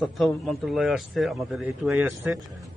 তথ্য মন্ত্রণালয় আসছে আমাদের এ টু আই আসছে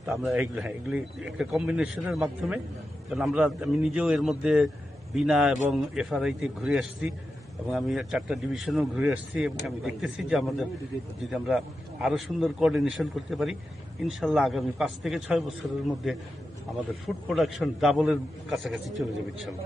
তা আমরা এগুলি হ্যাঁ একটা কম্বিনেশনের মাধ্যমে কারণ আমরা আমি নিজেও এর মধ্যে বিনা এবং এফআরআইতে ঘুরে আসছি এবং আমি চারটা ডিভিশনও ঘুরে আসছি এবং আমি দেখতেছি যে আমাদের যদি আমরা আরও সুন্দর কোঅর্ডিনেশন করতে পারি ইনশাল্লাহ আগামী পাঁচ থেকে ছয় বছরের মধ্যে আমাদের ফুড প্রোডাকশন ডাবলের কাছাকাছি চলে যাবে ইনশাল্লাহ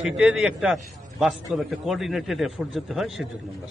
সেটারই একটা বাস্তব একটা কোঅর্ডিনেটেড এফোর্ট যেতে হয় সেজন্য আমরা।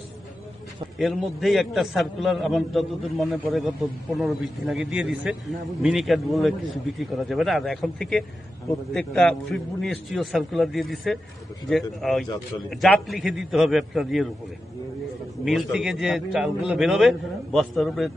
এর মধ্যেই একটা সার্কুলার আমার যতদূর মনে পড়ে গত পনেরো বিশ দিন আগে দিয়ে দিছে। মিনি কার্ড বলে কিছু বিক্রি করা যাবে না। আর এখন থেকে প্রত্যেকটা ফিড এসটিও সার্কুলার দিয়ে দিছে যে জাত লিখে দিতে হবে আপনার ইয়ের উপরে। মিল থেকে যে চালগুলো বেরোবে, বস্তার উপরে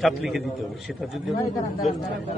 চাপ লিখে দিতে হবে। সেটা যদি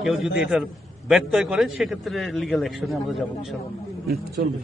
কেউ যদি এটার ব্যত্যয় করে, সেক্ষেত্রে লিগ্যাল অ্যাকশনে আমরা যাব চলবে।